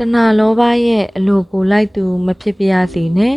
တဏှာလောဘရဲ့အလိုကိုလိုက်သူမဖြစ်ပါရစေနဲ့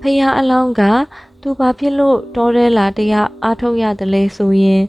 ဖះအလောင်းကသူဘာဖြစ်လို့တော်ရဲလာတရားအားထုတ်ရတယ်လဲဆိုရင်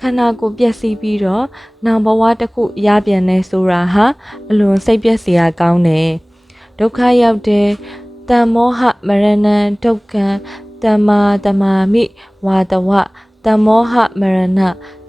ခန္ဓာကိုယ်ပျက်စီးပြီးတော့နောင်ဘဝတစ်ခုရပြန်နေဆိုတာဟာအလွန်စိတ်ပျက်စရာကောင်းတယ်ဒုက္ခရောက်တဲ့တမ္မောဟမရဏံဒုက္ခံတမ္မာတမာမိဝါတဝတမ္မောဟမရဏ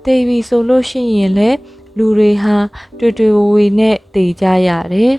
တေပြီဆိုလို့ရှိရင်လေ လူတွေဟာတွေ့တွေ့ဝဝနဲ့တည်ကြရတယ်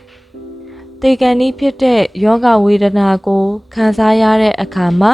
တေကန်ဤဖြစ်တဲ့ယောဂဝေဒနာကိုခံစားရတဲ့အခါမှာ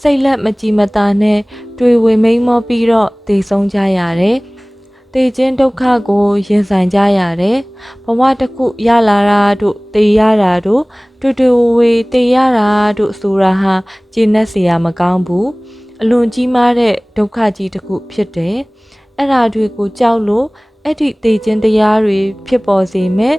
စိတ်လက်မကြည်မသာနဲ့တွေ့ဝေမိန်မောပြီးတော့တည်ဆုံးကြရတယ်။တေခြင်းဒုက္ခကိုရင်ဆိုင်ကြရတယ်။ဘဝတစ်ခုရလာတာတို့တည်ရတာတို့တွေ့တွေ့ဝဝတည်ရတာတို့ဆိုတာဟာကျဉ်းနှက်စရာမကောင်းဘူး။အလွန်ကြီးမားတဲ့ဒုက္ခကြီးတစ်ခုဖြစ်တယ်။အဲ့ဓာတွေကိုကြောက်လို့ အဲ့ဒီတည်ခြင်းတရားတွေဖြစ်ပေါ်စေမဲ့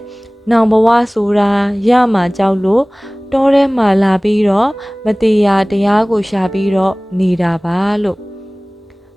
နောင်ဘဝဆိုတာရမှာကြောက်လို့တောထဲမှာလာပြီးတော့မတရားတရားကိုရှာပြီးတော့နေတာပါလို့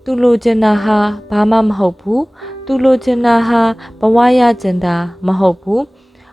သူလိုချင်တာဟာဘာမှမဟုတ်ဘူးသူလိုချင်တာဟာဘဝရချင်တာမဟုတ်ဘူး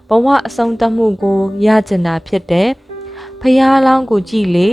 ဘဝအဆုံးသတ်မှုကိုရချင်တာဖြစ်တယ်ဖះလောင်းကိုကြည်လေ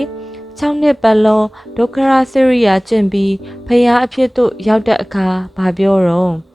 6နှစ်ပတ်လုံးဒုက္ခရစရိယာကျင့်ပြီးဖះအဖြစ်သို့ရောက်တဲ့အခါဘာပြောတော့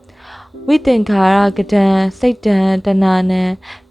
ဝိတင်္ခာရကတံစိတ်တံတဏနံ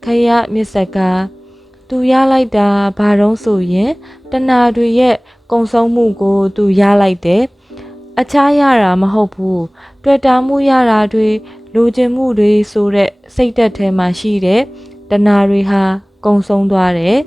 ခယမြစ္စကသူရလိုက်တာဘာတော့ဆိုရင်တဏတွေရဲ့ကုံဆုံးမှုကို သူရလိုက်တယ်အခြားရတာမဟုတ်ဘူးတွေ့တာမှုရတာတွေလိုချင်မှုတွေဆိုတဲ့စိတ်သက်ထဲမှာရှိတဲ့တဏတွေဟာကုံဆုံးသွားတယ်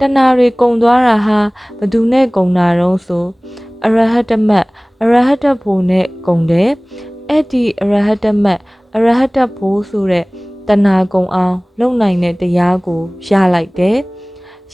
တဏတွေကုံသွားတာဟာဘသူနဲ့ကုံတာတော့ဆိုအရဟတမတ်အရဟတဖို့နဲ့ကုံတယ် အဲ့ဒီအရဟတမတ်အရဟတဖို့ဆိုတဲ့တဏကုံအောင်လုံနိုင်တဲ့တရားကိုရလိုက်တယ်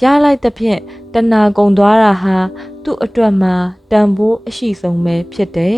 ရလိုက်တဲ့ဖြင့်တဏကုံသွားတာဟာသူ့အတွက်မှာတန်ဖိုးအရှိဆုံးပဲဖြစ်တယ်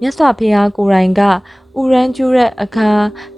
မြတ်စွာဘုရားကိုယ်တိုင်ကဥရန်ကျူတဲ့အခါ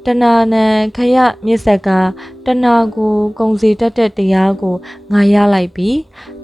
တဏနံခရမြစ်ဆက်ကတဏကိုကုံစီတတ်တဲ့တရားကိုငါရလိုက်ပြီ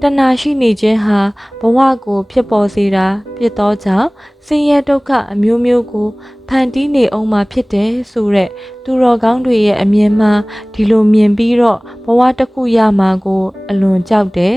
တဏရှိနေခြင်းဟာဘဝကိုဖြစ်ပေါ်စေတာဖြစ်သောကြောင့်ဆင်းရဲဒုက္ခအမျိုးမျိုးကိုဖန်တီးနေအောင်မှာဖြစ်တယ်ဆိုတဲ့သူတော်ကောင်းတွေရဲ့အမြင်မှဒီလိုမြင်ပြီးတော့ဘဝတစ်ခုရမှာကို အလွန်ကြောက်တယ်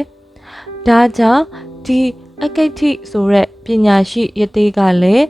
ဒါကြောင့်ဒီအကိဋ္ဌိဆိုတဲ့ပညာရှိယတိကလည်း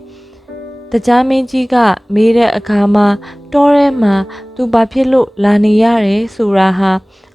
တကြားမင်းကြီးကမေးတဲ့အခါမှာတောထဲမှာသူဘာဖြစ်လို့လာနေရတယ်ဆိုတာဟာ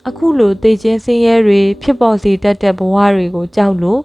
အခုလိုတေခြင်းစင်းရဲတွေဖြစ်ပေါ်စေတတ်တဲ့ဘဝတွေကိုကြောက်လို့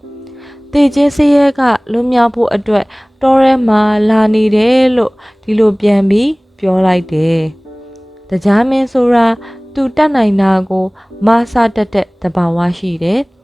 တေခြင်းစင်းရဲကလွတ်မြောက်ဖို့အတွက်တောထဲမှာလာနေတယ်လို့ဒီလိုပြန်ပြီးပြောလိုက်တယ်။တကြားမင်းဆိုတာသူတတ်နိုင်တာကိုမဆတတ်တဲ့တဘာဝရှိတယ်။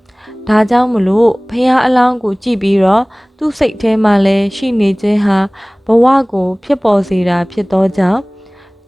ဒါကြောင့်မလို့ဖះအလောင်းကိုကြည့်ပြီးတော့သူ့စိတ်ထဲမှာလည်းရှိနေခြင်းဟာဘဝကိုဖြစ်ပေါ်စေတာဖြစ်သောကြောင့်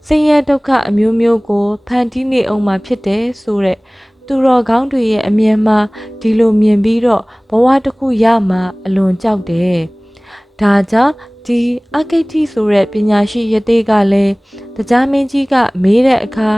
ဆင်းရဲဒုက္ခအမျိုးမျိုးကိုဖန်တီးနေအောင်မှာဖြစ်တယ်ဆိုတဲ့သူတော်ကောင်းတွေရဲ့အမြင်မှာဒီလိုမြင်ပြီးတော့ဘဝတစ်ခုရမှာအလွန်ကြောက်တယ်။ဒါကြောင့်ဒီအကိဋ္ဌိဆိုတဲ့ပညာရှိယတိကလည်းတရားမင်းကြီးကမေးတဲ့အခါ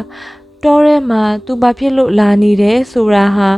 တောထဲမှာသူဘာဖြစ်လို့လာနေတယ်ဆိုတာဟာ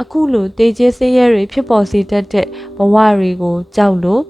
အခုလိုတေကျေးဆေးရဲတွေဖြစ်ပေါ်စေတတ်တဲ့ဘဝတွေကိုကြောက်လို့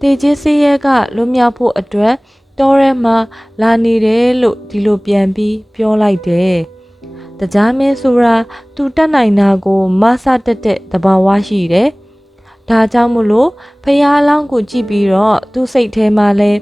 တေကျေးဆေးရဲကလွတ်မြောက်ဖို့အတွက်တောထဲမှာလာနေတယ်လို့ဒီလိုပြန်ပြီးပြောလိုက်တယ်။တရားမင်းဆိုတာသူတတ်နိုင်တာကိုမဆတတ်တဲ့သဘာဝရှိတယ်။ဒါကြောင့်မို့လို့ဖះအလောင်းကိုကြည့်ပြီးတော့သူ့စိတ်ထဲမှာလဲ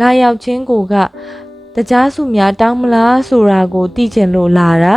လာရောက်ခြင်းကိုက တရားစုများတောင်းမလားဆိုတာကိုသိချင်လို့လာတာ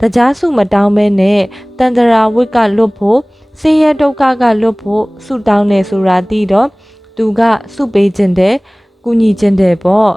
တရားစုမတောင်းမဲနဲ့တန်တရာဝိတ်ကလွတ်ဖို့ဆင်းရဲဒုက္ခကလွတ်ဖို့ဆုတောင်းနေဆိုတာသိတော့သူကဆုပေးခြင်းတဲ့ကုညီခြင်းတဲ့ပေါ့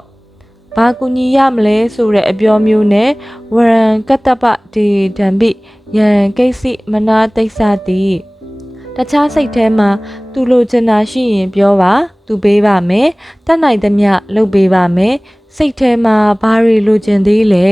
ဘာကူညီရမလဲဆိုတဲ့အပြောမျိုးနဲ့ဝရံကတ္တပတေဒံပိယံကိစီမနာတိစ္ဆတိတခြားစိတ်ထဲမှာသူလိုချင်တာရှိရင်ပြောပါ သူပေးပါမယ်တတ်နိုင်သမျှလုပ်ပေးပါမယ် စိတ်ထဲမှာဘာတွေလိုချင်သေးလဲ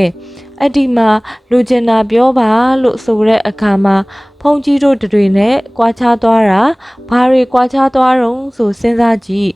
အဲ့ဒီမှာလိုချင်တာပြောပါလို့ဆိုတဲ့အခါမှာဖုန်ကြီးတို့တွေနဲ့ကြွားချသွားတာဘာတွေကြွားချသွားတုံးဆိုစဉ်းစားကြည့်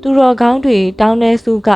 သူတော်ကောင်းတွေတောင်းတဲ့စုက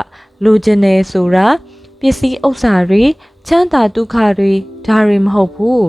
လိုချင်တယ်ဆိုတာပစ္စည်းဥစ္စာတွေချမ်းသာဒုက္ခတွေဒါတွေမဟုတ်ဘူး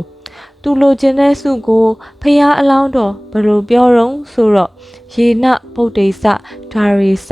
သူလိုချင်တဲ့စုကိုဖះအလောင်းတော်ဘယ်လိုပြောရုံဆိုတော့ရေနဗုဒ္ဓိစဓာရီစ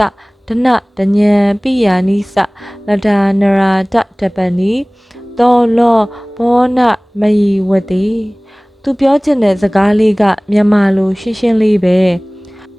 ဒနတညံပိယာနိစလဒါနရာတတပနီတော်လောဘောနမယီဝတိသူပြောချင်တဲ့စကားလေးကမြန်မာလိုရှင်းရှင်းလေးပဲ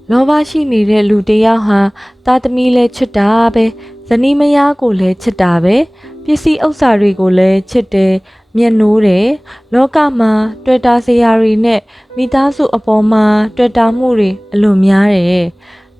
လောဘရှိနေတဲ့လူတစ်ယောက်ဟာတာသမီလည်းချစ်တာပဲဇနီးမယားကိုလည်းချစ်တာပဲပစ္စည်းဥစ္စာတွေကိုလည်းချစ်တယ်မျက်နှိုးတယ်လောကမှာတွေ့တာစရာတွေနဲ့မိသားစုအပေါ်မှာတွေ့တာမှုတွေအလွန်များတယ်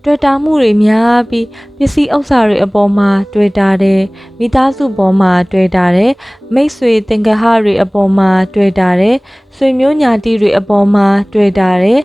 တွေ့တာမှုတွေများပြီးပစ္စည်းဥစ္စာတွေအပေါ်မှာတွေ့တာတယ်မိသားစုပေါ်မှာတွေ့တာတယ်မိတ်ဆွေသင်္ကဟတွေအပေါ်မှာတွေ့တာတယ်ဆွေမျိုးညာတိတွေအပေါ်မှာတွေ့တာတယ်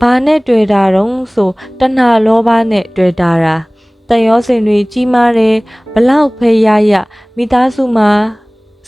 ဘာနဲ့တွေ့တာတုံးဆိုတဏှာလောဘနဲ့တွေ့တာတာတန်ရောစင်တွေကြီးမားတယ်ဘလောက်ဖဲရရမိသားစုမှာ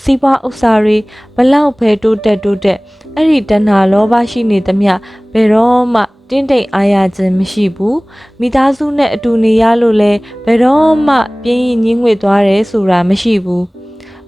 စီးပွားဥစ္စာတွေဘလောက်ဖဲတိုးတက်တိုးတက်အဲ့ဒီတဏှာလောဘရှိနေသမျှဘယ်တော့မှတ င်းတိမ်အားရခြင်းမရှိဘူးမိသားစုနဲ့အတူနေရလို့လဲဘယ်တော့မှပြင်းရင်ညင်းငွေသွားတယ်ဆိုတာမရှိဘူး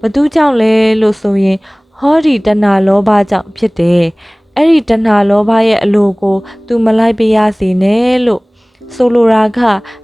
ဘသူကြောင့်လဲလို့ဆိုရင်ဟောဒီတဏှာလောဘကြောင့်ဖြစ်တယ်အဲ့ဒီတဏှာလောဘရဲ့အလိုကို तू မလိုက်ပြရစေနဲ့လို့ဆိုလိုတာက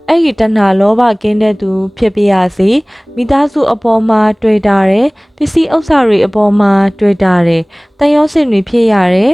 အဲ့ဒီတဏှာလောဘကင်းတဲ့သူ ဖြစ်ပြရစေမိသားစုအပေါ်မှာ တွေ့တာတယ်ပစ္စည်းဥစ္စာတွေအပေါ်မှာတွေ့တာတယ်တန်ရောစင်တွေဖြစ်ရတယ်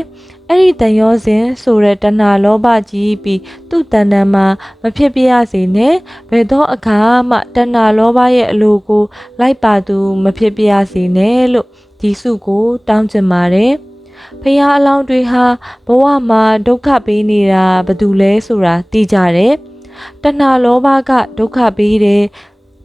အဲ့ဒီတန်ရောစဉ်ဆိုတဲ့တဏှာလောဘကြီးပြီးသူ့တန်တန်မှာမဖြစ်ပြရစေနဲ့ဘယ်တော့အခါမှတဏှာလောဘရဲ့အလိုကို လိုက်ပါသူမဖြစ်ပြရစေနဲ့လို့ဒီစုကိုတောင်းချင်ပါတယ်ဖះအလောင်းတွေဟာဘဝမှာဒုက္ခပေးနေတာဘယ်သူလဲဆိုတာသိကြတယ်တဏှာလောဘကဒုက္ခပေးတယ်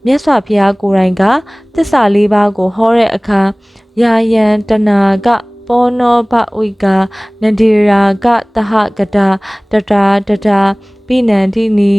မြတ်စွာဘုရားကိုယ်တိုင်ကသစ္စာလေးပါးကိုဟောတဲ့အခါယာယံတဏှာက ပောနောဘဝိကာနန္ဒီရာကတဟကတာတတာတတာပိနန္တိနီ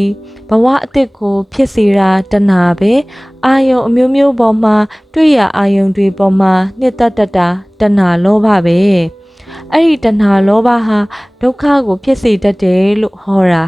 ဘဝအစ်စ်ကိုဖြစ်စေတာတဏှာပဲ အာယုံအမျိုးမျိုးပေါ်မှာတွေ့ရအာယုံတွေပေါ်မှာနှစ်သက်တတ်တာတဏှာလောဘပဲအဲ့ဒီတဏှာလောဘဟာဒုက္ခကိုဖြစ်စေတတ်တယ်လို့ဟောတာ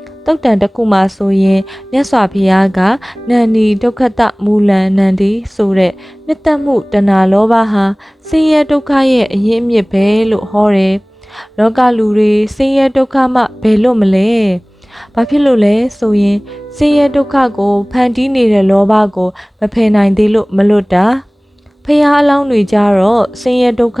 တုတ်တန်တစ်ခုမှဆိုရင်မြတ်စွာဘုရားကနန္ဒီဒုက္ခတမူလံနန္ဒီဆိုတဲ့နှစ်သက်မှုတဏှာလောဘဟာဆင်းရဲဒုက္ခရဲ့အရင်းအမြစ်ပဲလို့ဟောတယ်။လောကလူတွေဆင်းရဲဒုက္ခမှဘယ်လို့မလဲ။ဘာဖြစ်လို့လဲဆိုရင်ဆင်းရဲဒုက္ခကိုဖန်တီးနေတဲ့လောဘကိုမဖယ်နိုင်သေးလို့မလွတ်တာ။ဖះအလောင်းတွေကြတော့ဆင်းရဲဒုက္ခ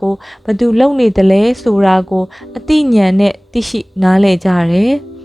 ကိုဘသူလုံနေတယ်လဲဆိုတာကို အတိညာနဲ့သိရှိနားလည်ကြတယ်။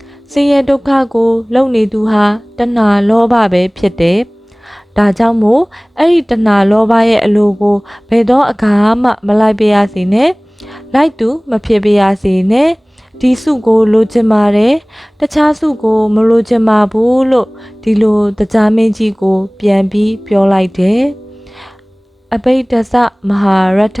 ဆင်းရဲဒုက္ခကိုလုံနေသူဟာတဏှာလောဘပဲဖြစ်တယ်။ဒါကြောင့်မို့အဲ့ဒီတဏှာလောဘရဲ့အလိုကိုဘယ်တော့အခါမှမလိုက်ပြရစေနဲ့။လိုက်သူမဖြစ်ပြရစေနဲ့။ဒီစုကိုလိုချင်ပါတယ်။တခြားစုကိုမလိုချင်ပါဘူးလို့ဒီလိုတရားမင်းကြီးကို ပြန်ပြီးပြောလိုက်တယ်။အဘိဓဆမဟာရထ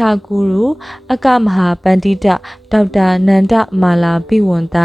ဂုရုအကမဟာပန္တိတဒေါက်တာနန္ဒမာလာပိဝန္တ